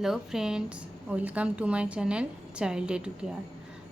Hello friends welcome to my channel child edu care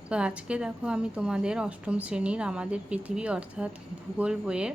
তো আজকে দেখো আমি তোমাদের অষ্টম শ্রেণির আমাদের পৃথিবী অর্থাৎ ভূগোল বইয়ের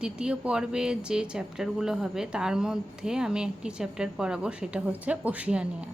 তৃতীয় পর্বে যে চ্যাপ্টারগুলো হবে, তার মধ্যে আমি একটি চ্যাপ্টার পড়াবো, সেটা হচ্ছে ওশিয়ানিয়া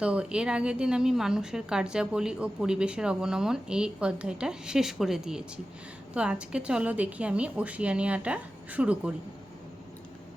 তো এর আগের দিন আমি মানুষের কার্যাবলী ও পরিবেশের অবনমন এই অধ্যায়টা শেষ করে দিয়েছি। তো আজকে চলো দেখি আমি ওশিয়ানিয়াটা শুরু করি।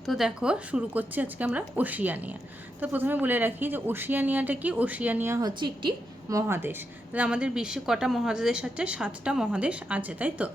তো দেখো, শুরু করছি আজকে আমরা ওশিয়ানিয়া। তো প্রথমে বলে রাখি যে ওশিয়ানিয়াটা কি? ওশিয়ানিয়া হচ্ছে একটি মহাদেশ। তাহলে আমাদের বিশ্বে কটা মহাদেশ আছে? সাতটা মহাদেশ আছে, তাই তো?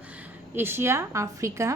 এশিয়া, আফ্রিকা,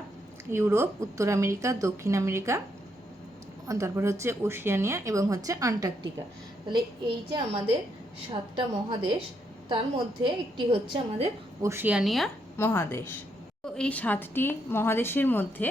ইউরোপ, উত্তর আমেরিকা, দক্ষিণ আমেরিকা, তারপর হচ্ছে ওশিয়ানিয়া এবং হচ্ছে আন্টার্কটিকা। তাহলে এই যে আমাদের সাতটা মহাদেশ, তার মধ্যে একটি হচ্ছে আমাদের ওশিয়ানিয়া মহাদেশ। তো এই সাতটি মহাদেশের মধ্যে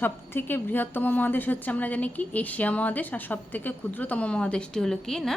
সব থেকে বৃহত্তম মহাদেশ হচ্ছে আমরা জানি কি? এশিয়া মহাদেশ, আর সব থেকে ক্ষুদ্রতম মহাদেশটি হলো কি না?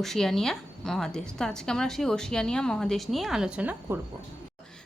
ওশিয়ানিয়া মহাদেশ। তো আজকে আমরা সেই ওশিয়ানিয়া মহাদেশ নিয়ে আলোচনা করব।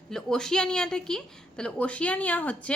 তাহলে ওশিয়ানিয়াটা কি? তাহলে ওশিয়ানিয়া হচ্ছে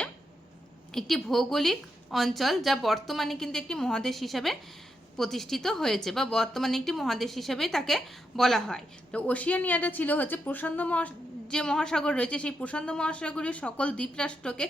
একটি ভৌগোলিক অঞ্চল যা বর্তমানে কিন্তু একটি মহাদেশ হিসাবে প্রতিষ্ঠিত হয়েছে, বা বর্তমানে একটি মহাদেশ হিসেবেই তাকে বলা হয়। তো ওশিয়ানিয়াটা ছিল হচ্ছে প্রশান্ত যে মহাসাগর রয়েছে, সেই প্রশান্ত মহাসাগরীয় সকল দ্বীপরাষ্ট্রকে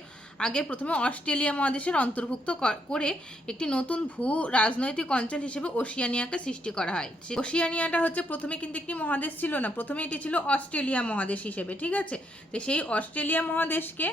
আগে প্রথমে অস্ট্রেলিয়া মহাদেশের অন্তর্ভুক্ত করে একটি নতুন ভূ রাজনৈতিক অঞ্চল হিসেবে ওশিয়ানিয়াকে সৃষ্টি করা হয়। ওশিয়ানিয়াটা হচ্ছে প্রথমে কিন্তু একটি মহাদেশ ছিল না, প্রথমে এটি ছিল অস্ট্রেলিয়া মহাদেশ হিসেবে, ঠিক আছে? তো সেই অস্ট্রেলিয়া মহাদেশকে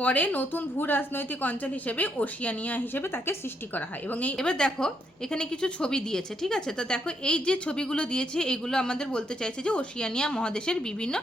পরে নতুন ভূ রাজনৈতিক অঞ্চল হিসেবে ওশিয়ানিয়া হিসেবে তাকে সৃষ্টি করা হয়। এবং এই, এবার দেখো, এখানে কিছু ছবি দিয়েছে, ঠিক আছে? তো দেখো, এই যে ছবিগুলো দিয়েছে এইগুলো আমাদের বলতে চাইছে যে ওশিয়ানিয়া মহাদেশের বিভিন্ন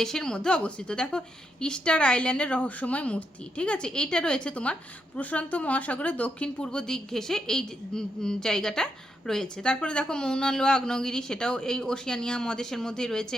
দেশের মধ্যে অবস্থিত। দেখো ইস্টার আইল্যান্ডের রহস্যময় মূর্তি, ঠিক আছে? এইটা রয়েছে তোমার প্রশান্ত মহাসাগরের দক্ষিণ পূর্ব দিক ঘেঁষে এই জায়গাটা রয়েছে। তারপরে দেখো, মৌনালোয়া, আগ্নেয়গিরি, সেটাও এই ওশিয়ানিয়া মহাদেশের মধ্যেই রয়েছে।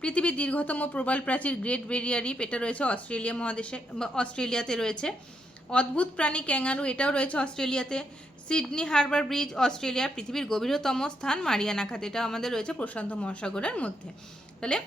পৃথিবীর দীর্ঘতম প্রবাল প্রাচীর গ্রেট বেরিয়ার রিপ এটা রয়েছে অস্ট্রেলিয়া মহাদেশে অস্ট্রেলিয়াতে রয়েছে। অদ্ভুত প্রাণী ক্যাঙ্গারু, এটাও রয়েছে অস্ট্রেলিয়াতে। সিডনি হারবার ব্রিজ অস্ট্রেলিয়া পৃথিবীর গভীরতম স্থান মারিয়ানা খাত এটা আমাদের রয়েছে প্রশান্ত মহাসাগরের মধ্যে। তাহলে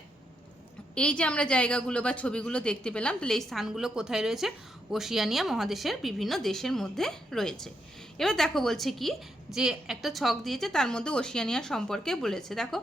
এই যে আমরা জায়গাগুলো বা ছবিগুলো দেখতে পেলাম, তাহলে এই স্থানগুলো কোথায় রয়েছে? ওশিয়ানিয়া মহাদেশের বিভিন্ন দেশের মধ্যে রয়েছে। এবার দেখো বলছে কি, যে একটা ছক দিয়েছে, তার মধ্যে ওশিয়ানিয়া সম্পর্কে বলেছে। দেখো,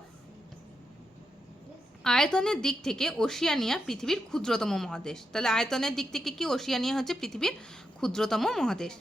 আয়তনের দিক থেকে ওশিয়ানিয়া পৃথিবীর ক্ষুদ্রতম মহাদেশ। তাহলে আয়তনের দিক থেকে কি ওশিয়ানিয়া হচ্ছে পৃথিবীর ক্ষুদ্রতম মহাদেশ?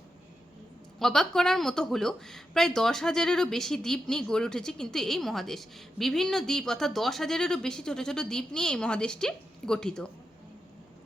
অবাক করার মতো হলেও প্রায় দশ হাজারেরও বেশি দ্বীপ নিয়ে গড়ে উঠেছে কিন্তু এই মহাদেশ। বিভিন্ন দ্বীপ অর্থাৎ দশ হাজারেরও বেশি ছোট ছোট দ্বীপ নিয়ে এই মহাদেশটি গঠিত।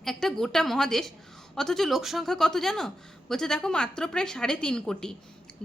একটা গোটা মহাদেশ, অথচ লোক সংখ্যা কত জানো? বলছে দেখো মাত্র প্রায় সাড়ে তিন কোটি।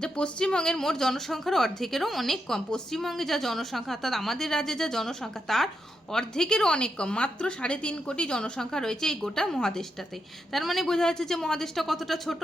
যা পশ্চিমবঙ্গের মোট জনসংখ্যার অর্ধেকেরও অনেক কম। পশ্চিমবঙ্গে যা জনসংখ্যা, অর্থাৎ আমাদের রাজ্যে যা জনসংখ্যা, তার অর্ধেকেরও অনেক কম। মাত্র সাড়ে তিন কোটি জনসংখ্যা রয়েছে এই গোটা মহাদেশটাতে। তার মানে বোঝা যাচ্ছে যে মহাদেশটা কতটা ছোট?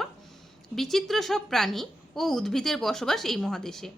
বিচিত্র সব প্রাণী ও উদ্ভিদের বসবাস এই মহাদেশে,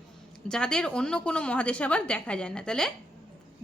যাদের অন্য কোনো মহাদেশে আবার দেখা যায় না। তাহলে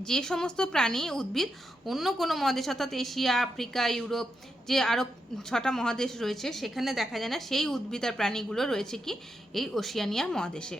যে সমস্ত প্রাণী, উদ্ভিদ অন্য কোনো মহাদেশ, অর্থাৎ এশিয়া, আফ্রিকা, ইউরোপ, যে আরও ছটা মহাদেশ রয়েছে, সেখানে দেখা যায় না সেই উদ্ভিদ আর প্রাণীগুলো রয়েছে কি এই ওশিয়ানিয়া মহাদেশে।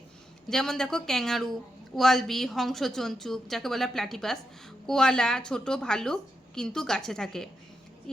যেমন দেখো ক্যাঙ্গারু, ওয়ালবি হংসচঞ্চুক যাকে বলা প্লাটিপাস, কোয়ালা, ছোট ভালুক কিন্তু গাছে থাকে।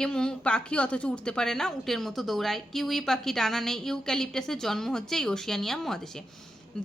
এমু পাখি অথচ উঠতে পারে না, উটের মতো দৌড়ায়। কিউই পাখি ডানা নেই, ইউক্যালিপটাসের জন্ম হচ্ছে এই ওশিয়ানিয়া মহাদেশে।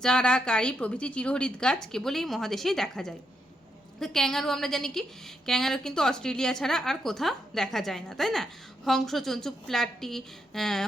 যারা কারি প্রভৃতি চিরহরিত গাছ, কেবল এই মহাদেশেই দেখা যায়। তো ক্যাঙ্গারু আমরা জানি কি? ক্যাঙ্গারু কিন্তু অস্ট্রেলিয়া ছাড়া আর কোথাও দেখা যায় না, তাই না? হংসচঞ্চু প্লাটি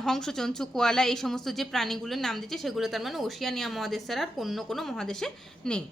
হংসচঞ্চু কোয়ালা এই সমস্ত যে প্রাণীগুলোর নাম দিচ্ছে, সেগুলো তার মানে ওশিয়ানিয়া মহাদেশ ছাড়া আর অন্য কোনো মহাদেশে নেই।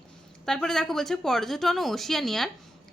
তারপরে দেখো বলছে, পর্যটন ও ওশিয়ানিয়ার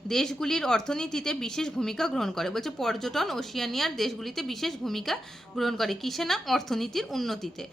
দেশগুলির অর্থনীতিতে বিশেষ ভূমিকা গ্রহণ করে। বলছে, পর্যটন, ওশিয়ানিয়ার দেশগুলিতে বিশেষ ভূমিকা গ্রহণ করে। কিসে না অর্থনীতির উন্নতিতে।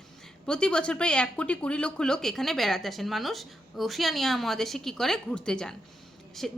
প্রতি বছর প্রায় এক কোটি কুড়ি লক্ষ লোক এখানে বেড়াতে আসেন। মানুষ ওশিয়ানিয়া মহাদেশে কি করে? ঘুরতে যান।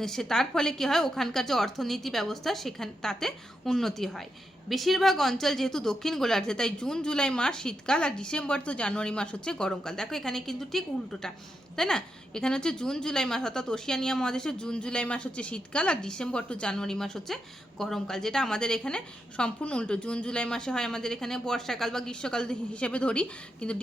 সে- তার ফলে কি হয়? ওখানকার যে অর্থনীতি ব্যবস্থা সেখান, তাতে উন্নতি হয়। বেশিরভাগ অঞ্চল যেহেতু দক্ষিণ গোলার্ধে, তাই জুন, জুলাই মাস শীতকাল আর ডিসেম্বর তো জানুয়ারি মাস হচ্ছে গরমকাল। দেখো এখানে কিন্তু ঠিক উল্টোটা, তাই না? এখানে হচ্ছে জুন, জুলাই মাস, অর্থাৎ ওশিয়ানিয়া মহাদেশে জুন, জুলাই মাস হচ্ছে শীতকাল আর ডিসেম্বর টু জানুয়ারি মাস হচ্ছে গরমকাল, যেটা আমাদের এখানে সম্পূর্ণ উল্টো। জুন, জুলাই মাসে হয় আমাদের এখানে বর্ষাকাল বা গ্রীষ্মকাল হিসেবে ধরি, কিন্তু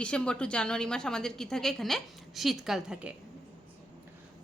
ডিসেম্বর টু জানুয়ারি মাস আমাদের কি থাকে? এখানে শীতকাল থাকে।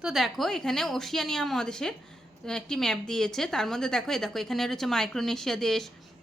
তো দেখো এখানে ওশিয়ানিয়া মহাদেশের একটি ম্যাপ দিয়েছে, তার মধ্যে দেখো এই দেখো এখানে রয়েছে মাইক্রোনেশিয়া দেশ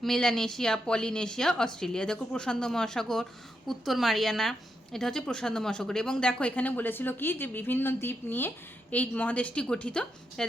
মেলানেশিয়া, পলিনেশিয়া, অস্ট্রেলিয়া। দেখো প্রশান্ত মহাসাগর, উত্তর মারিয়ানা, এটা হচ্ছে প্রশান্ত মহাসাগর। এবং দেখো এখানে বলেছিল কি যে বিভিন্ন দ্বীপ নিয়ে এই মহাদেশটি গঠিত।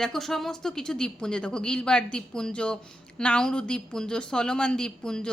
দেখো সমস্ত কিছু দ্বীপপুঞ্জ, দেখো গিলবার্ট দ্বীপপুঞ্জ, নাউরু দ্বীপপুঞ্জ, সলোমান দ্বীপপুঞ্জ,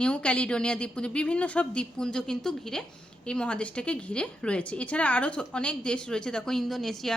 নিউ ক্যালিডোনিয়া দ্বীপপুঞ্জ, বিভিন্ন সব দ্বীপপুঞ্জ কিন্তু ঘিরে এই মহাদেশটাকে ঘিরে রয়েছে। এছাড়া আরও অনেক দেশ রয়েছে। দেখো ইন্দোনেশিয়া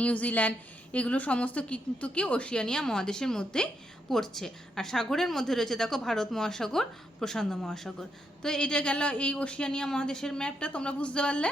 নিউজিল্যান্ড এগুলো সমস্ত কিন্তু কি ওশিয়ানিয়া মহাদেশের মধ্যেই পড়ছে। আর সাগরের মধ্যে রয়েছে দেখো ভারত মহাসাগর, প্রশান্ত মহাসাগর। তো এটা গেল এই ওশিয়ানিয়া মহাদেশের ম্যাপটা, তোমরা বুঝতে পারলে?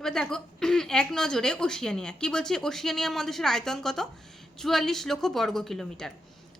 এবার দেখো, এক নজরে ওশিয়ানিয়া। কি বলছি? ওশিয়ানিয়া মহাদেশের আয়তন কত? চুয়াল্লিশ লক্ষ বর্গ কিলোমিটার।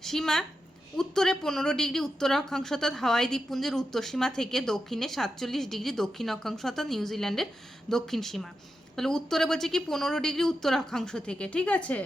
সীমা উত্তরে পনেরো ডিগ্রি, উত্তর অক্ষাংশ অর্থাৎ হাওয়াই দ্বীপপুঞ্জের উত্তর সীমা থেকে দক্ষিণে সাতচল্লিশ ডিগ্রি, দক্ষিণ অক্ষাংশ অর্থাৎ নিউজিল্যান্ডের দক্ষিণ সীমা। তাহলে উত্তরে বলছে কি পনেরো ডিগ্রি উত্তর অক্ষাংশ থেকে, ঠিক আছে?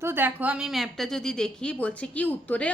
তো দেখো আমি ম্যাপটা যদি দেখি, বলছে কি উত্তরে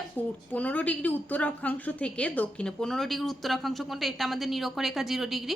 পনেরো ডিগ্রি উত্তর অক্ষাংশ থেকে দক্ষিণে। পনেরো ডিগ্রি উত্তর অক্ষাংশ কোনটা? এটা আমাদের নিরক্ষরেখা জিরো ডিগ্রি।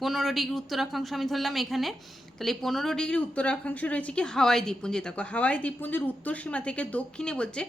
পনেরো ডিগ্রি উত্তর অক্ষাংশ আমি ধরলাম এখানে। তাহলে এই পনেরো ডিগ্রি উত্তর অক্ষাংশে রয়েছে কি? হাওয়াই দ্বীপপুঞ্জে। দেখো, হাওয়াই দ্বীপপুঞ্জের উত্তর সীমা থেকে দক্ষিণে বলছে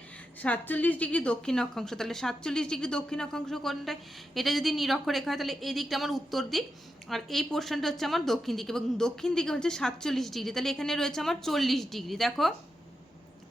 সাতচল্লিশ ডিগ্রি দক্ষিণ অক্ষাংশ তাহলে সাতচল্লিশ ডিগ্রি দক্ষিণ অক্ষাংশ কোনটা এটা যদি নিরক্ষরেখা হয়, তাহলে এই দিকটা আমার উত্তর দিক আর এই পোর্শনটা হচ্ছে আমার দক্ষিণ দিক এবং দক্ষিণ দিকে হচ্ছে সাতচল্লিশ ডিগ্রি। তাহলে এখানে রয়েছে আমার চল্লিশ ডিগ্রি। দেখো,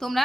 তোমরা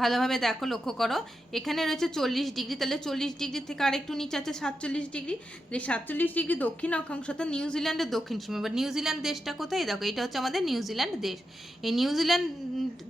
ভালোভাবে দেখো, লক্ষ্য করো। এখানে রয়েছে চল্লিশ ডিগ্রি, তাহলে চল্লিশ ডিগ্রি থেকে আরেকটু নিচে আছে সাতচল্লিশ ডিগ্রি। তাহলে সাতচল্লিশ ডিগ্রি দক্ষিণ অক্ষাংশ তো নিউজিল্যান্ডের দক্ষিণ সীমা। এবার নিউজিল্যান্ড দেশটা কোথায়? দেখো, এটা হচ্ছে আমাদের নিউজিল্যান্ড দেশ। এই নিউজিল্যান্ড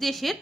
দেশের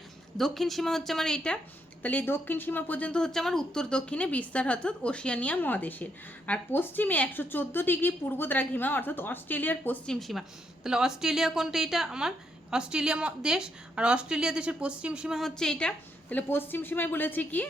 দক্ষিণ সীমা হচ্ছে আমার এইটা। তাহলে এই দক্ষিণ সীমা পর্যন্ত হচ্ছে আমার উত্তর দক্ষিণে বিস্তার অর্থাৎ ওশিয়ানিয়া মহাদেশের। আর পশ্চিমে একশো চোদ্দ ডিগ্রি পূর্ব দ্রাঘিমা, অর্থাৎ অস্ট্রেলিয়ার পশ্চিম সীমা। তাহলে অস্ট্রেলিয়া কোনটা এটা আমার অস্ট্রেলিয়া দেশ। আর অস্ট্রেলিয়া দেশের পশ্চিম সীমা হচ্ছে এটা তাহলে পশ্চিম সীমায় বলেছি কি?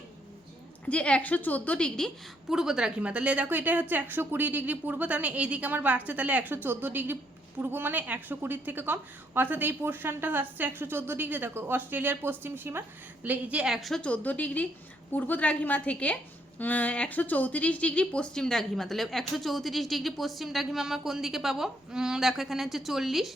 যে একশো চোদ্দ ডিগ্রি পূর্ব দ্রাঘিমা তাহলে দেখো এটা হচ্ছে একশো কুড়ি ডিগ্রি পূর্ব, তার মানে এই দিকে আমার বাড়ছে, তাহলে একশো চোদ্দ ডিগ্রি পূর্ব মানে একশো কুড়ির থেকে কম। অর্থাৎ এই পোর্শনটা আসছে একশো চোদ্দ ডিগ্রি। দেখো অস্ট্রেলিয়ার পশ্চিম সীমা, তাহলে এই যে একশো চোদ্দ ডিগ্রি পূর্ব দ্রাঘিমা থেকে একশো চৌত্রিশ ডিগ্রি পশ্চিম দ্রাঘিমা তাহলে একশো চৌত্রিশ ডিগ্রি পশ্চিম দ্রাঘিমা আমরা কোন দিকে পাবো? দেখো এখানে হচ্ছে চল্লিশ,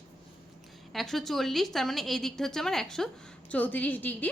একশো চল্লিশ, তার মানে এই দিকটা হচ্ছে আমার একশো চৌত্রিশ ডিগ্রি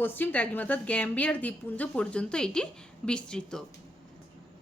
পশ্চিম দ্রাঘিমা অর্থাৎ গ্যাম্বিয়ার দ্বীপপুঞ্জ পর্যন্ত এটি বিস্তৃত।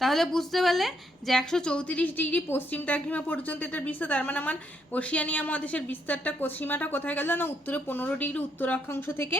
তাহলে বুঝতে পারলে যে একশো চৌত্রিশ ডিগ্রি পশ্চিম দ্রাঘিমা পর্যন্ত এটার বিস্তার, তার মানে আমার ওশিয়ানিয়া মহাদেশের বিস্তারটা সীমাটা কোথায় গেল না উত্তরে পনেরো ডিগ্রি উত্তর অক্ষাংশ থেকে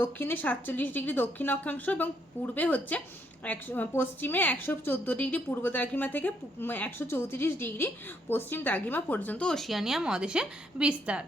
দক্ষিণে সাতচল্লিশ ডিগ্রি দক্ষিণ অক্ষাংশ এবং পূর্বে হচ্ছে একশো পশ্চিমে একশো চোদ্দ ডিগ্রি পূর্ব দ্রাঘিমা থেকে একশো চৌত্রিশ ডিগ্রি পশ্চিম দ্রাঘিমা পর্যন্ত ওশিয়ানিয়া মহাদেশের বিস্তার।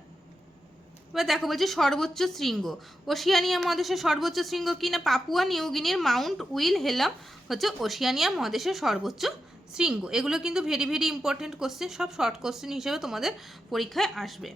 এবার দেখো বলছে সর্বোচ্চ শৃঙ্গ। ওশিয়ানিয়া মহাদেশের সর্বোচ্চ শৃঙ্গ কি না? পাপুয়া নিউগিনির মাউন্ট উইল হেলাম হচ্ছে ওশিয়ানিয়া মহাদেশের সর্বোচ্চ শৃঙ্গ। এগুলো কিন্তু ভেরি ভেরি ইম্পর্টেন্ট কোশ্চেন সব শর্ট কোশ্চেন হিসেবে তোমাদের পরীক্ষায় আসবে।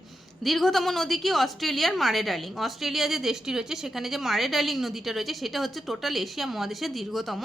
দীর্ঘতম নদী কি অস্ট্রেলিয়ার মারে ডার্লিং? অস্ট্রেলিয়া যে দেশটি রয়েছে, সেখানে যে মারে ডার্লিং নদীটা রয়েছে, সেটা হচ্ছে টোটাল এশিয়া মহাদেশের দীর্ঘতম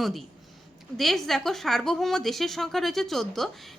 নদী। দেশ দেখো, সার্বভৌম দেশের সংখ্যা রয়েছে চোদ্দ,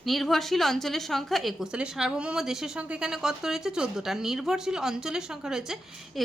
নির্ভরশীল অঞ্চলের সংখ্যা একুশ। তাহলে সার্বভৌম দেশের সংখ্যা এখানে কত রয়েছে? চোদ্দোটা। নির্ভরশীল অঞ্চলের সংখ্যা রয়েছে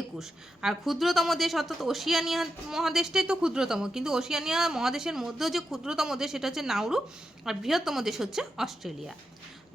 একুশ। আর ক্ষুদ্রতম দেশ অর্থাৎ ওশিয়ানিয়া মহাদেশটাই তো ক্ষুদ্রতম, কিন্তু ওশিয়ানিয়া মহাদেশের মধ্যেও যে ক্ষুদ্রতম দেশ, সেটা হচ্ছে নাউরু, আর বৃহত্তম দেশ হচ্ছে অস্ট্রেলিয়া।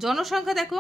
জনসংখ্যা দেখো,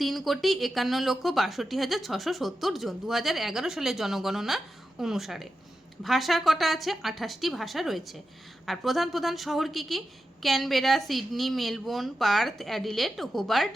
তিন কোটি একান্ন লক্ষ বাষট্টি হাজার ছশো সত্তর জন দু হাজার এগারো সালের জনগণনা অনুসারে। ভাষা কটা আছে? আঠাশটি ভাষা রয়েছে। আর প্রধান প্রধান শহর কী কী? Canberra, Sydney, Melbourne, Perth Adelaide Hobart,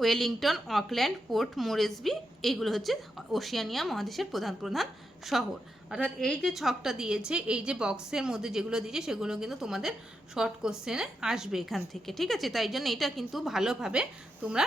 Wellington, Auckland, Port Moresby এইগুলো হচ্ছে ওশিয়ানিয়া মহাদেশের প্রধান প্রধান শহর। অর্থাৎ এই যে ছকটা দিয়েছে, এই যে বক্সের মধ্যে যেগুলো দিয়েছে, সেগুলো কিন্তু তোমাদের শর্ট কোশ্চেনে আসবে এখান থেকে, ঠিক আছে? তাই জন্য এটা কিন্তু ভালোভাবে তোমরা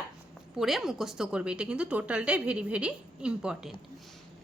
পড়ে মুখস্থ করবে। এটা কিন্তু টোটালটাই ভেরি ভেরি ইম্পর্টেন্ট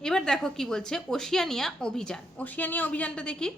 এবার দেখো কি বলছে, ওশিয়ানিয়া অভিযান। ওশিয়ানিয়া অভিযানটা দেখি।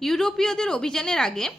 ইউরোপীয়দের অভিযানের আগে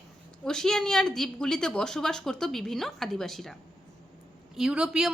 ওশিয়ানিয়ার দ্বীপগুলিতে বসবাস করত বিভিন্ন আদিবাসীরা। ইউরোপীয়,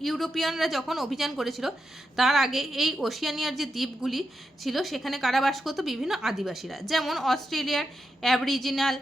ইউরোপিয়ানরা যখন অভিযান করেছিল, তার আগে এই ওশিয়ানিয়ার যে দ্বীপগুলি ছিল, সেখানে কারা বাস করতো বিভিন্ন আদিবাসীরা। যেমন অস্ট্রেলিয়ার, অ্যাবরিজিনাল,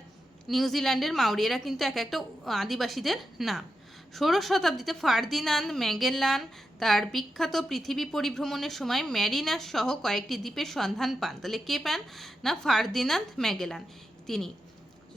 নিউজিল্যান্ডের মাউরি এরা কিন্তু এক একটা আদিবাসীদের নাম। ষোড়শ শতাব্দীতে ফার্দিনান্দ ম্যাগেলান তার বিখ্যাত পৃথিবী পরিভ্রমণের সময় ম্যারিনাস সহ কয়েকটি দ্বীপের সন্ধান পান। তাহলে কে পান? না, ফার্দিনান্দ ম্যাগেলান। তিনি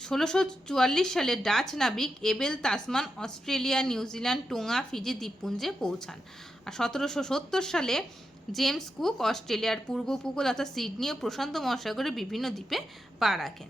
ষোলোশো চুয়াল্লিশ সালে ডাচ নাবিক Abel Tasman, Australia New Zealand Tonga Fiji দ্বীপপুঞ্জে পৌঁছান। আর সতেরোশো সত্তর সালে জেমস কুক অস্ট্রেলিয়ার পূর্ব উপকূল অর্থাৎ সিডনি ও প্রশান্ত মহাসাগরের বিভিন্ন দ্বীপে পা রাখেন।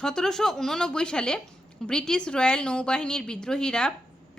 সতেরোশো উননব্বই সালে ব্রিটিশ রয়্যাল নৌবাহিনীর বিদ্রোহীরা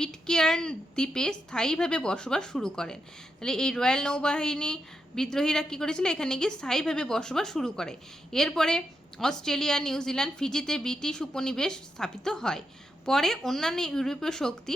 পিটকেয়ার্ন দ্বীপে স্থায়ীভাবে বসবাস শুরু করেন তাহলে এই রয়্যাল নৌবাহিনী বিদ্রোহীরা কী করেছিল? এখানে গিয়ে স্থায়ীভাবে বসবাস শুরু করে। এরপরে অস্ট্রেলিয়া নিউজিল্যান্ড ফিজিতে ব্রিটিশ উপনিবেশ স্থাপিত হয়। পরে অন্যান্য ইউরোপীয় শক্তি,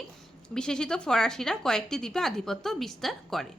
বিশেষিত ফরাসিরা কয়েকটি দ্বীপে আধিপত্য বিস্তার করে।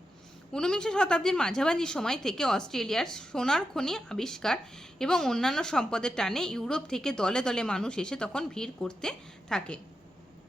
ঊনবিংশ শতাব্দীর মাঝামাঝি সময় থেকে অস্ট্রেলিয়ার সোনার খনি আবিষ্কার এবং অন্যান্য সম্পদের টানে ইউরোপ থেকে দলে দলে মানুষ এসে তখন ভিড় করতে থাকে।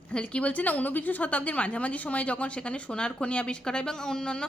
তাহলে কী বলছে না, ঊনবিংশ শতাব্দীর মাঝামাঝি সময়ে যখন সেখানে সোনার খনি আবিষ্কার হয় এবং অন্যান্য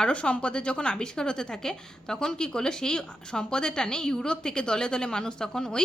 আরও সম্পদের যখন আবিষ্কার হতে থাকে, তখন কি করল, সেই সম্পদের টানে ইউরোপ থেকে দলে দলে মানুষ তখন ওই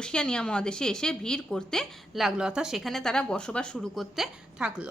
ওশিয়ানিয়া মহাদেশে এসে ভিড় করতে লাগল, অর্থাৎ সেখানে তারা বসবাস শুরু করতে থাকল।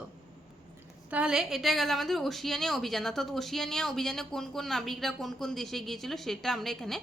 তাহলে এটা গেল আমাদের ওশিয়ানিয়া অভিযান, অর্থাৎ ওশিয়ানিয়া অভিযানে কোন কোন নাবিকরা কোন কোন দেশে গিয়েছিল সেটা আমরা এখানে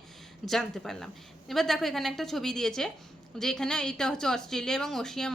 জানতে পারলাম। এবার দেখো, এখানে একটা ছবি দিয়েছে যে এখানে এটা হচ্ছে অস্ট্রেলিয়া এবং ওশিয়া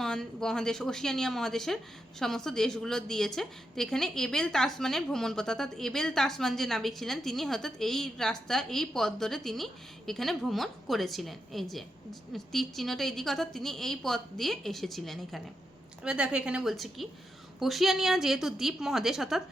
মহাদেশ, ওশিয়ানিয়া মহাদেশের সমস্ত দেশগুলো দিয়েছে। তো এখানে এবেল তাসমানের ভ্রমণ ভ্রমণপথ, অর্থাৎ এবেল তাসমান যে নাবিক ছিলেন, তিনি অর্থাৎ এই রাস্তা, এই পথ ধরে তিনি এখানে ভ্রমণ করেছিলেন। এই যে, তীর চিহ্নটা এই এইদিকে, অর্থাৎ তিনি এই পথ দিয়ে এসেছিলেন এখানে। এবার দেখো এখানে বলছে কি, ওশিয়ানিয়া যেহেতু দ্বীপ মহাদেশ, অর্থাৎ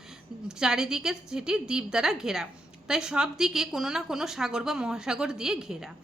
চারিদিকে সেটি দ্বীপ দ্বারা ঘেরা। তাই সব দিকে কোনো না কোনো সাগর বা মহাসাগর দিয়ে ঘেরা।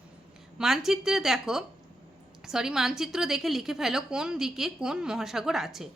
মানচিত্রে দেখো সরি মানচিত্র দেখে লিখে ফেলো কোন দিকে কোন মহাসাগর আছে।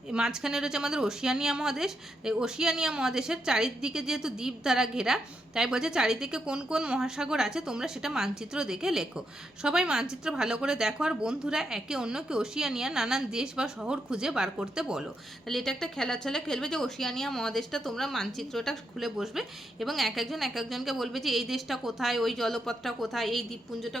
মাঝখানে রয়েছে আমাদের ওশিয়ানিয়া মহাদেশ। এই ওশিয়ানিয়া মহাদেশের চারিদিকে যেহেতু দ্বীপ দ্বারা ঘেরা, তাই বলছে চারিদিকে কোন কোন মহাসাগর আছে তোমরা সেটা মানচিত্র দেখে লেখো। সবাই মানচিত্র ভালো করে দেখো আর বন্ধুরা একে অন্যকে ওশিয়ানিয়া নানান দেশ বা শহর খুঁজে বার করতে বলো। তাহলে এটা একটা খেলার ছলে খেলবে যে ওশিয়ানিয়া মহাদেশটা তোমরা মানচিত্রটা খুলে বসবে এবং এক একজন এক একজনকে বলবে যে এই দেশটা কোথায়, ওই জলপথটা কোথায়, এই দ্বীপপুঞ্জটা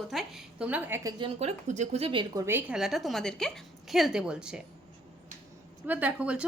কোথায়, তোমরা এক একজন করে খুঁজে খুঁজে বের করবে। এই খেলাটা তোমাদেরকে খেলতে বলছে। এবার দেখো বলছে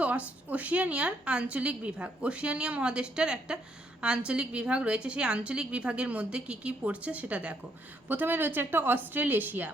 ওশিয়ানিয়ার আঞ্চলিক বিভাগ। ওশিয়ানিয়া মহাদেশটার একটা আঞ্চলিক বিভাগ রয়েছে। সেই আঞ্চলিক বিভাগের মধ্যে কি কি পড়ছে সেটা দেখো। প্রথমে রয়েছে একটা অস্ট্রেলেশিয়া,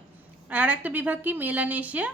আর একটা বিভাগ কি? মেলানেশিয়া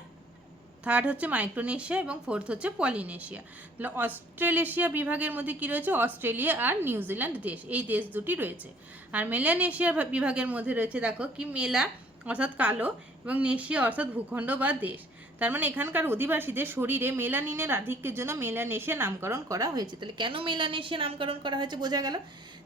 থার্ড হচ্ছে মাইক্রোনেশিয়া এবং ফোর্থ হচ্ছে পলিনেশিয়া। তাহলে অস্ট্রেলেশিয়া বিভাগের মধ্যে কি রয়েছে? অস্ট্রেলিয়া আর নিউজিল্যান্ড দেশ, এই দেশ দুটি রয়েছে। আর মেলানেশিয়া বিভাগের মধ্যে রয়েছে দেখো কি? মেলা অর্থাৎ কালো এবং নেশিয়া অর্থাৎ ভূখণ্ড বা দেশ। তার মানে এখানকার অধিবাসীদের শরীরে মেলানিনের আধিক্যের জন্য মেলানেশিয়া নামকরণ করা হয়েছে। তাহলে কেন মেলানেশিয়া নামকরণ করা হয়েছে বোঝা গেল?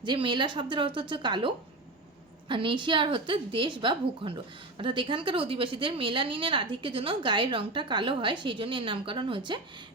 যে মেলা শব্দের অর্থ হচ্ছে কালো, আর নেশিয়ার হচ্ছে দেশ বা ভূখণ্ড। অর্থাৎ এখানকার অধিবাসীদের মেলানিনের আধিক্যের জন্য গায়ের রংটা কালো হয়, সেই জন্য এর নামকরণ হয়েছে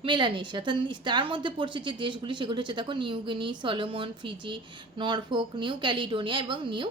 মেলানেশিয়া অর্থাৎ তার মধ্যে পড়ছে যে দেশগুলি, সেগুলি হচ্ছে দেখো New Guinea Solomon, Fiji, Norfolk, New Caledonia এবং নিউ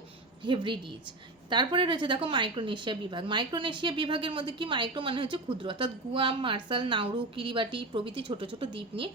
হেব্রিডিজ। তারপরে রয়েছে দেখো মাইক্রোনেশিয়া বিভাগ। মাইক্রোনেশিয়া বিভাগের মধ্যে কি মাইক্রো মানে হচ্ছে ক্ষুদ্র? অর্থাৎ গুয়াম মার্শাল নাউরু কিরিবাটি প্রভৃতি ছোট ছোট দ্বীপ নিয়ে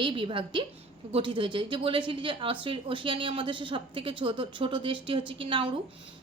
এই বিভাগটি গঠিত হয়েছে। যে বলেছিলি যে ওশিয়ানিয়া মহাদেশের সব থেকে ছোট ছোট দেশটি হচ্ছে কি নাউরু।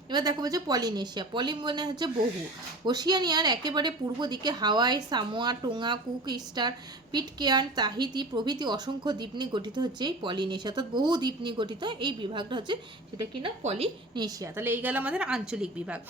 এবার দেখো বলছে পলিনেশিয়া। পলি মানে হচ্ছে বহু। ওশিয়ানিয়ার একেবারে পূর্ব দিকে Hawaii, Samoa Tonga Cook, Easter, Pitcairn, Tahiti প্রভৃতি অসংখ্য দ্বীপ নিয়ে গঠিত হচ্ছে এই পলিনেশিয়া। অর্থাৎ বহু দ্বীপ নিয়ে গঠিত এই বিভাগটা হচ্ছে সেটা কি না? পলিনেশিয়া। তাহলে এই গেল আমাদের আঞ্চলিক বিভাগ।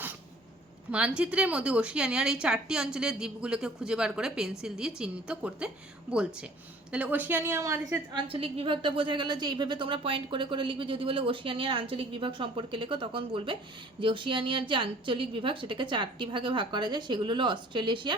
মানচিত্রের মধ্যে ওশিয়ানিয়ার এই চারটি অঞ্চলের দ্বীপগুলোকে খুঁজে বার করে পেন্সিল দিয়ে চিহ্নিত করতে বলছে। তাহলে ওশিয়ানিয়া মহাদেশের আঞ্চলিক বিভাগটা বোঝা গেল যে এইভাবে তোমরা পয়েন্ট করে করে লিখবে। যদি বলে ওশিয়ানিয়ার আঞ্চলিক বিভাগ সম্পর্কে লেখো, তখন বলবে যে ওশিয়ানিয়ার যে আঞ্চলিক বিভাগ, সেটাকে চারটি ভাগে ভাগ করা যায়। সেগুলো হলো অস্ট্রেলেশিয়া,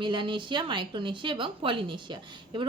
মেলানেশিয়া, মাইক্রোনেশিয়া এবং পলিনেশিয়া। এবার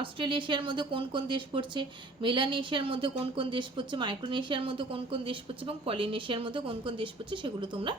অস্ট্রেলেশিয়ার মধ্যে কোন কোন দেশ পড়ছে? মেলানেশিয়ার মধ্যে কোন কোন দেশ পড়ছে? মাইক্রোনেশিয়ার মধ্যে কোন কোন দেশ পড়ছে? এবং পলিনেশিয়ার মধ্যে কোন কোন দেশ পড়ছে? সেগুলো তোমরা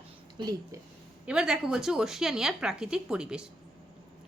লিখবে। এবার দেখো বলছে ওশিয়ানিয়ার প্রাকৃতিক পরিবেশ।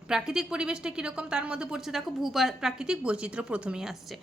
প্রাকৃতিক পরিবেশটা কীরকম, তার মধ্যে পড়ছে দেখো ভূ প্রাকৃতিক বৈচিত্র্য প্রথমেই আসছে।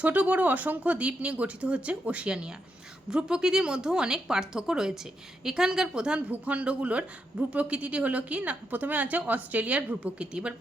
ছোট, বড়, অসংখ্য দ্বীপ নিয়ে গঠিত হচ্ছে ওশিয়ানিয়া। ভূপ্রকৃতির মধ্যেও অনেক পার্থক্য রয়েছে। এখানকার প্রধান ভূখণ্ডগুলোর ভূপ্রকৃতিটি হলো কি? না, প্রথমে আছে অস্ট্রেলিয়ার ভূপ্রকৃতি। এবার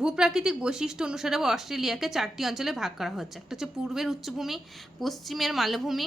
ভূপ্রাকৃতিক বৈশিষ্ট্য অনুসারে অস্ট্রেলিয়াকে চারটি অঞ্চলে ভাগ করা হচ্ছে। একটা হচ্ছে পূর্বের উচ্চভূমি, পশ্চিমের মালভূমি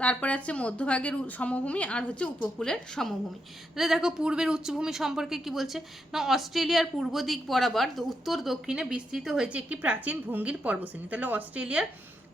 তারপরে আছে মধ্যভাগের সমভূমি আর হচ্ছে উপকূলের সমভূমি। তাহলে দেখো পূর্বের উচ্চভূমি সম্পর্কে কি বলছে? না, অস্ট্রেলিয়ার পূর্ব দিক বরাবর উত্তর দক্ষিণে বিস্তৃত হয়েছে একটি প্রাচীন ভঙ্গির পর্বশ্রেণী। তাহলে অস্ট্রেলিয়ার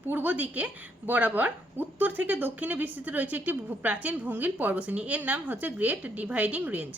পূর্ব দিকে বরাবর উত্তর থেকে দক্ষিণে বিস্তৃত রয়েছে একটি প্রাচীন ভঙ্গির পর্বশ্রেণী। এর নাম হচ্ছে গ্রেট ডিভাইডিং রেঞ্জ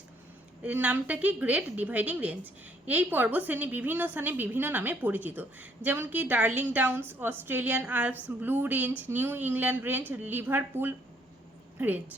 নামটা কি? গ্রেট ডিভাইডিং রেঞ্জ এই পর্বতশ্রেণী বিভিন্ন স্থানে বিভিন্ন নামে পরিচিত। যেমন কি Darling Downs Australian Alps Blue Range New England Range Liverpool Range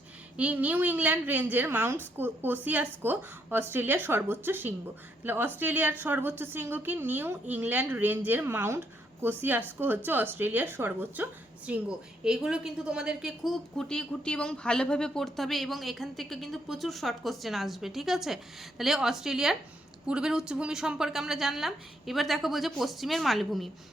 New England রেঞ্জের মাউন্ট কোসিয়াস্কো অস্ট্রেলিয়ার সর্বোচ্চ শৃঙ্গ। তাহলে অস্ট্রেলিয়ার সর্বোচ্চ শৃঙ্গ কি? নিউ ইংল্যান্ড রেঞ্জের মাউন্ট কোসিয়াস্কো হচ্ছে অস্ট্রেলিয়ার সর্বোচ্চ শৃঙ্গ। এইগুলো কিন্তু তোমাদেরকে খুব খুঁটিয়ে খুঁটিয়ে এবং ভালোভাবে পড়তে হবে এবং এখান থেকে কিন্তু প্রচুর শর্ট কোশ্চেন আসবে, ঠিক আছে? তাহলে অস্ট্রেলিয়ার পূর্বের উচ্চভূমি সম্পর্কে আমরা জানলাম। এবার দেখো বলছে পশ্চিমের মালভূমি।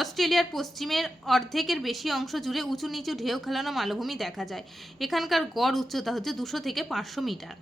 অস্ট্রেলিয়ার পশ্চিমের অর্ধেকের বেশি অংশ জুড়ে উঁচু নিচু ঢেউ খেলানো মালভূমি দেখা যায়। এখানকার গড় উচ্চতা হচ্ছে দুশো থেকে পাঁচশো মিটার।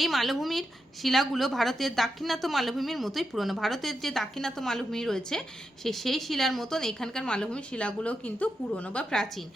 এই মালভূমির শিলাগুলো ভারতের দাক্ষিণাত্য মালভূমির মতোই পুরনো। ভারতের যে দাক্ষিণাত্য মালভূমি রয়েছে, সে সেই শিলার মতন এখানকার মালভূমির শিলাগুলো কিন্তু পুরনো বা প্রাচীন।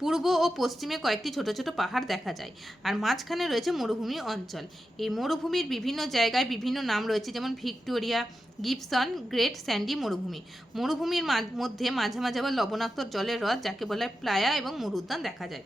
পূর্ব ও পশ্চিমে কয়েকটি ছোট ছোট পাহাড় দেখা যায়, আর মাঝখানে রয়েছে মরুভূমি অঞ্চল। এই মরুভূমির বিভিন্ন জায়গায় বিভিন্ন নাম রয়েছে, যেমন ভিক্টোরিয়া, গিবসন, গ্রেট স্যান্ডি মরুভূমি। মরুভূমির মধ্যে মাঝে মাঝে আবার লবণাক্ত জলের হ্রদ, যাকে বলা হয় প্লায়া এবং মরুদ্যান দেখা যায়।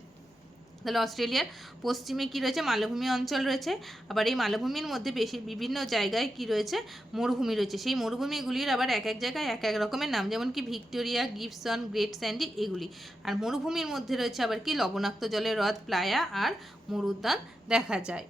তাহলে অস্ট্রেলিয়ার পশ্চিমে কি রয়েছে? মালভূমি অঞ্চল রয়েছে। আবার এই মালভূমির মধ্যে বেশি বিভিন্ন জায়গায় কি রয়েছে? মরুভূমি রয়েছে। সেই মরুভূমিগুলির আবার এক এক জায়গায় এক এক রকমের নাম, যেমন কি ভিক্টোরিয়া, গিবসন, গ্রেট স্যান্ডি এগুলি। আর মরুভূমির মধ্যে রয়েছে আবার কি? লবণাক্ত জলের হ্রদ, প্লায়া আর মরুদ্যান দেখা যায়।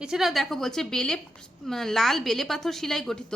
এছাড়াও দেখো বলছে বেলে লাল বেলে পাথর শিলায় গঠিত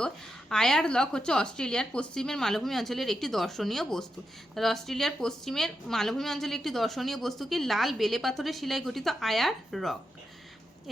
আয়ার লক হচ্ছে অস্ট্রেলিয়ার পশ্চিমের মালভূমি অঞ্চলের একটি দর্শনীয় বস্তু। তাহলে অস্ট্রেলিয়ার পশ্চিমের মালভূমি অঞ্চলের একটি দর্শনীয় বস্তু কি লাল বেলে পাথরের শিলায় গঠিত আয়ার রক।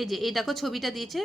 এই যে, এই দেখো ছবিটা দিয়েছে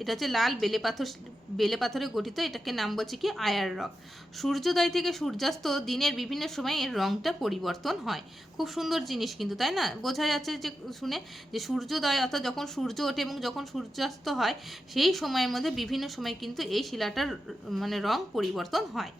এটা হচ্ছে লাল বেলে পাথর, বেলে পাথরে গঠিত, এটাকে নাম বলছে কি? Ayers Rock. সূর্যোদয় থেকে সূর্যাস্ত দিনের বিভিন্ন সময় এর রংটা পরিবর্তন হয়। খুব সুন্দর জিনিস কিন্তু, তাই না? বোঝা যাচ্ছে যে, শুনে যে সূর্যোদয় অর্থাৎ যখন সূর্য ওঠে এবং যখন সূর্যাস্ত হয়, সেই সময়ের মধ্যে বিভিন্ন সময় কিন্তু এই শিলাটার মানে রং পরিবর্তন হয়।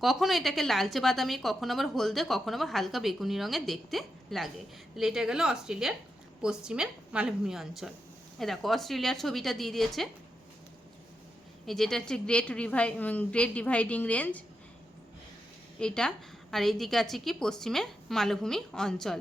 কখনো এটাকে লালচে বাদামি, কখনো আবার হলদে, কখনো আবার হালকা বেগুনি রঙের দেখতে লাগে। তাহলে এটা গেল অস্ট্রেলিয়ার পশ্চিমের মালভূমি অঞ্চল। এ দেখো, অস্ট্রেলিয়ার ছবিটা দিয়ে দিয়েছে। এই যেটা হচ্ছে গ্রেট রিভাই গ্রেট ডিভাইডিং রেঞ্জ এটা। আর এইদিকে আছে কি? পশ্চিমের মালভূমি অঞ্চল।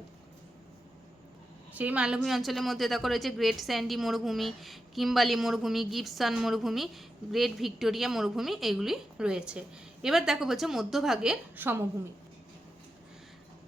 সেই মালভূমি অঞ্চলের মধ্যে দেখো রয়েছে গ্রেট স্যান্ডি মরুভূমি কিম্বালি মরুভূমি গিবসন মরুভূমি গ্রেট ভিক্টোরিয়া মরুভূমি, এগুলি রয়েছে। এবার দেখো বলছে মধ্যভাগের সমভূমি।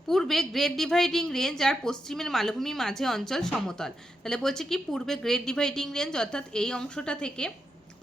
পূর্বে গ্রেট ডিভাইডিং রেঞ্জ আর পশ্চিমের মালভূমি মাঝে অঞ্চল সমতল। তাহলে বলছে কি, পূর্বে গ্রেট ডিভাইডিং রেঞ্জ অর্থাৎ এই অংশটা থেকে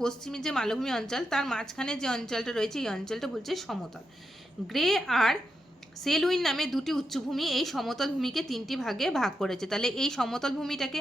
পশ্চিমে যে মালভূমি অঞ্চল, তার মাঝখানে যে অঞ্চলটা রয়েছে, এই অঞ্চলটা বলছে সমতল। গ্রে আর সেলুইন নামে দুটি উচ্চভূমি এই সমতল ভূমিকে তিনটি ভাগে ভাগ করেছে। তাহলে এই সমতল ভূমিটাকে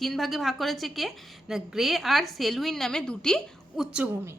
তিন ভাগে ভাগ করেছে কে? না গ্রে আর সেলুইন নামে দুটি উচ্চভূমি।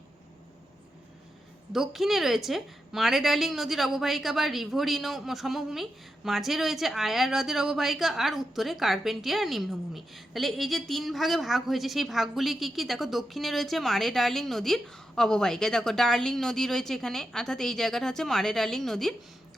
দক্ষিণে রয়েছে মারে ডার্লিং নদীর অববাহিকা বা রিভোরিনো সমভূমি। মাঝে রয়েছে আয়ার হ্রদের অববাহিকা আর উত্তরে কার্পেন্টিয়ার নিম্নভূমি। তাহলে এই যে তিন ভাগে ভাগ হয়েছে, সেই ভাগগুলি কি কি? দেখো, দক্ষিণে রয়েছে মারে ডার্লিং নদীর অববাহিকা। দেখো, ডার্লিং নদী রয়েছে এখানে, অর্থাৎ এই জায়গাটা হচ্ছে মারে ডার্লিং নদীর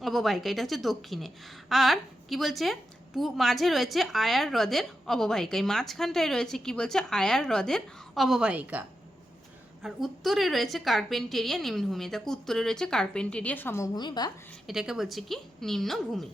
অববাহিকা, এটা হচ্ছে দক্ষিণে। আর কি বলছে? মাঝে রয়েছে আয়ার হ্রদের অববাহিকা। এই মাঝখানটায় রয়েছে কি বলছে? আয়ার হ্রদের অববাহিকা। আর উত্তরে রয়েছে কার্পেন্টেরিয়া নিম্নভূমি। দেখো উত্তরে রয়েছে কার্পেন্টেরিয়া সমভূমি বা এটাকে বলছে কি নিম্নভূমি।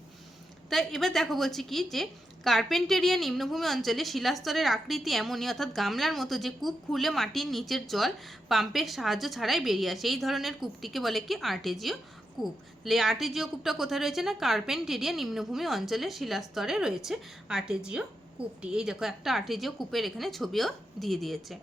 তাই এবার দেখো বলছে কি যে কার্পেন্টেরিয়া নিম্নভূমি অঞ্চলে শিলাস্তরের আকৃতি এমনই, অর্থাৎ গামলার মতো যে কূপ খুলে মাটির নিচের জল পাম্পের সাহায্য ছাড়াই বেরিয়ে আসে। এই ধরনের কূপটিকে বলে কি আর্টেজিও কূপ। তাহলে আর্টেজিও কূপটা কোথায় রয়েছে না কার্পেন্টেরিয়া নিম্নভূমি অঞ্চলের শিলাস্তরে রয়েছে আর্টেজিও কূপটি। এই দেখো একটা আর্টেজিও কূপের এখানে ছবিও দিয়ে দিয়েছে।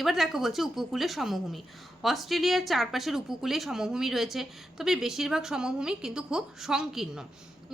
এবার দেখো বলছে উপকূলের সমভূমি। অস্ট্রেলিয়ার চারপাশের উপকূলে সমভূমি রয়েছে, তবে বেশিরভাগ সমভূমি কিন্তু খুব সংকীর্ণ।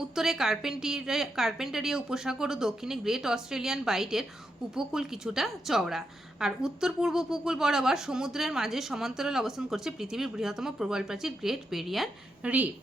উত্তরে কার্পেন্টিরিয়া কার্পেন্টারিয়া উপসাগর ও দক্ষিণে গ্রেট অস্ট্রেলিয়ান বাইটের উপকূল কিছুটা চওড়া। আর উত্তর পূর্ব উপকূল বরাবর সমুদ্রের মাঝে সমান্তরাল অবস্থান করছে পৃথিবীর বৃহত্তম প্রবাল প্রাচীর গ্রেট বেরিয়ান রিফ।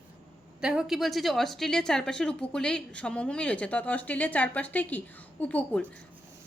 দেখো কি বলছে যে অস্ট্রেলিয়ার চারপাশের উপকূলেই সমভূমি রয়েছে তত অস্ট্রেলিয়ার চারপাশটাই কি? উপকূল।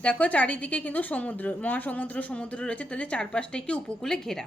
দেখো চারিদিকে কিন্তু সমুদ্র, মহাসমুদ্র, সমুদ্র রয়েছে তাদের চারপাশটা একটি উপকূলে ঘেরা।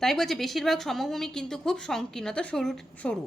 তাই বলছে বেশিরভাগ সমভূমি কিন্তু খুব সংকীর্ণতা সরু সরু।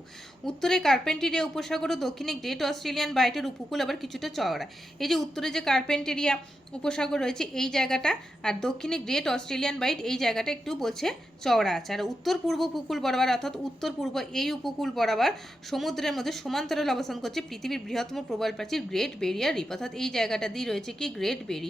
উত্তরে কার্পেন্টেরিয়া উপসাগর ও দক্ষিণে গ্রেট অস্ট্রেলিয়ান বাইটের উপকূল আবার কিছুটা চওড়া। এই যে উত্তরে যে কার্পেন্টেরিয়া উপসাগর রয়েছে, এই জায়গাটা, আর দক্ষিণে গ্রেট অস্ট্রেলিয়ান বাইট, এই জায়গাটা একটু বলছে চওড়া আছে। আর উত্তর পূর্ব উপকূল বরাবর, অর্থাৎ উত্তর পূর্ব এই উপকূল বরাবর সমুদ্রের মধ্যে সমান্তরাল অবস্থান করছে পৃথিবীর বৃহত্তম প্রবাল প্রাচীর গ্রেট বেরিয়ার রিফ অর্থাৎ এই জায়গাটা দিয়ে রয়েছে কি, গ্রেট বেরিয়ার।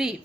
রিফ।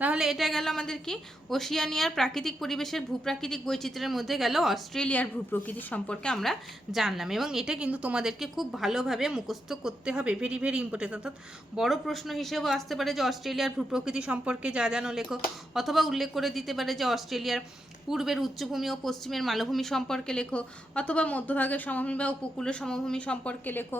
তাহলে এটা গেল আমাদের কি? ওশিয়ানিয়ার প্রাকৃতিক পরিবেশের ভূপ্রাকৃতিক বৈচিত্র্যের মধ্যে গেল অস্ট্রেলিয়ার ভূপ্রকৃতি সম্পর্কে আমরা জানলাম এবং এটা কিন্তু তোমাদেরকে খুব ভালোভাবে মুখস্থ করতে হবে। ভেরি ভেরি ইম্পর্টেন্ট অর্থাৎ বড় প্রশ্ন হিসেবেও আসতে পারে যে অস্ট্রেলিয়ার ভূপ্রকৃতি সম্পর্কে যা জানো লেখো অথবা উল্লেখ করে দিতে পারে যে অস্ট্রেলিয়ার পূর্বের উচ্চভূমি ও পশ্চিমের মালভূমি সম্পর্কে লেখো, অথবা মধ্যভাগের সমভূমি বা উপকূলের সমভূমি সম্পর্কে লেখো,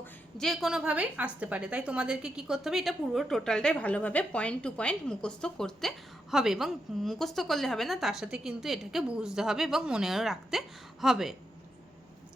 যে কোনোভাবেই আসতে পারে। তাই তোমাদেরকে কি করতে হবে? এটা পুরো টোটালটাই ভালোভাবে পয়েন্ট টু পয়েন্ট মুখস্থ করতে হবে এবং মুখস্থ করলে হবে না, তার সাথে কিন্তু এটাকে বুঝতে হবে এবং মনেও রাখতে হবে।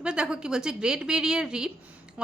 এবার দেখো কি বলছে গ্রেট বেরিয়ার রিফ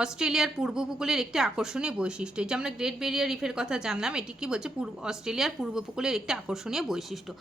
অস্ট্রেলিয়ার পূর্ব উপকূলের একটি আকর্ষণীয় বৈশিষ্ট্য। এই যে আমরা গ্রেট বেরিয়ার রিফের কথা জানলাম, এটি কি বলছে? পূর্ব, অস্ট্রেলিয়ার পূর্ব উপকূলের একটি আকর্ষণীয় বৈশিষ্ট্য।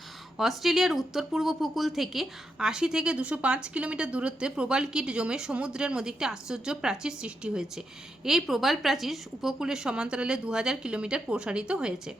অস্ট্রেলিয়ার উত্তর পূর্ব উপকূল থেকে আশি থেকে দুশো পাঁচ কিলোমিটার দূরত্বে প্রবাল কিট জমে সমুদ্রের মধ্যে একটি আশ্চর্য প্রাচীর সৃষ্টি হয়েছে। এই প্রবাল প্রাচীর উপকূলের সমান্তরালে দু হাজার কিলোমিটার প্রসারিত হয়েছে।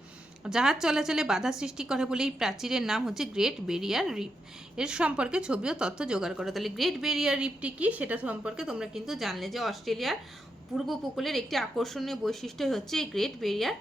জাহাজ চলাচলে বাধা সৃষ্টি করে বলে এই প্রাচীরের নাম হচ্ছে গ্রেট বেরিয়ার রিপ। এর সম্পর্কে ছবি ও তথ্য জোগাড় করো। তাহলে গ্রেট বেরিয়ার রিপটি কি? সেটা সম্পর্কে তোমরা কিন্তু জানলে যে অস্ট্রেলিয়ার পূর্ব উপকূলের একটি আকর্ষণীয় বৈশিষ্ট্য হচ্ছে এই গ্রেট বেরিয়ার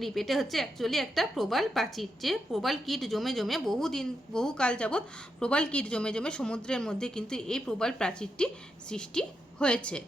রিপ। এটা হচ্ছে অ্যাকচুয়ালি একটা প্রবাল প্রাচীর যে প্রবাল কীট জমে জমে বহুদিন বহুকাল যাবৎ প্রবাল কীট জমে জমে সমুদ্রের মধ্যে কিন্তু এই প্রবাল প্রাচীরটি সৃষ্টি হয়েছে।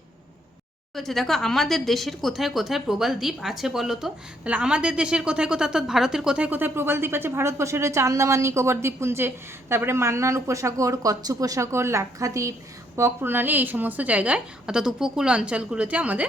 বলছে, দেখো, আমাদের দেশের কোথায় কোথায় প্রবাল দ্বীপ আছে বলো তো? তাহলে আমাদের দেশের কোথায় কোথায়, অর্থাৎ ভারতের কোথায় কোথায় প্রবাল দ্বীপ আছে? ভারতবর্ষে রয়েছে আন্দামান নিকোবর দ্বীপপুঞ্জে তারপরে মান্নার উপসাগর কচ্ছ উপসাগর লাক্ষাদ্বীপ পক প্রণালী, এই সমস্ত জায়গায়, অর্থাৎ উপকূল অঞ্চলগুলোতে আমাদের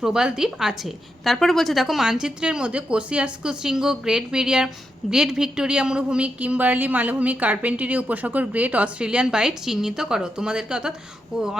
প্রবাল দ্বীপ আছে। তারপরে বলছে, দেখো, মানচিত্রের মধ্যে কোসিয়াস্কো শৃঙ্গ, গ্রেট বেরিয়ার, গ্রেট ভিক্টোরিয়া মরুভূমি, কিম্বার্লি মালভূমি কার্পেন্টেরিয়া উপসাগর, গ্রেট অস্ট্রেলিয়ান বাইট চিহ্নিত করো। তোমাদেরকে, অর্থাৎ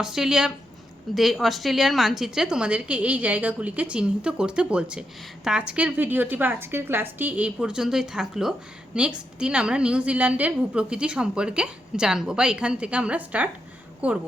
অস্ট্রেলিয়া অস্ট্রেলিয়ার মানচিত্রে তোমাদেরকে এই জায়গাগুলিকে চিহ্নিত করতে বলছে। তা আজকের ভিডিওটি বা আজকের ক্লাসটি এই পর্যন্তই থাকল। নেক্সট দিন আমরা নিউজিল্যান্ডের ভূপ্রকৃতি সম্পর্কে জানব বা এখান থেকে আমরা স্টার্ট করব।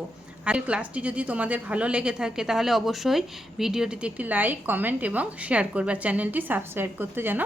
আর ক্লাসটি যদি তোমাদের ভালো লেগে থাকে, তাহলে অবশ্যই ভিডিওটিতে একটি লাইক, কমেন্ট এবং শেয়ার করবে। চ্যানেলটি সাবস্ক্রাইব করতে যেন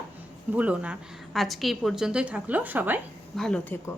ভুলো না। আজকে এই পর্যন্তই থাকল। সবাই ভালো থেকো।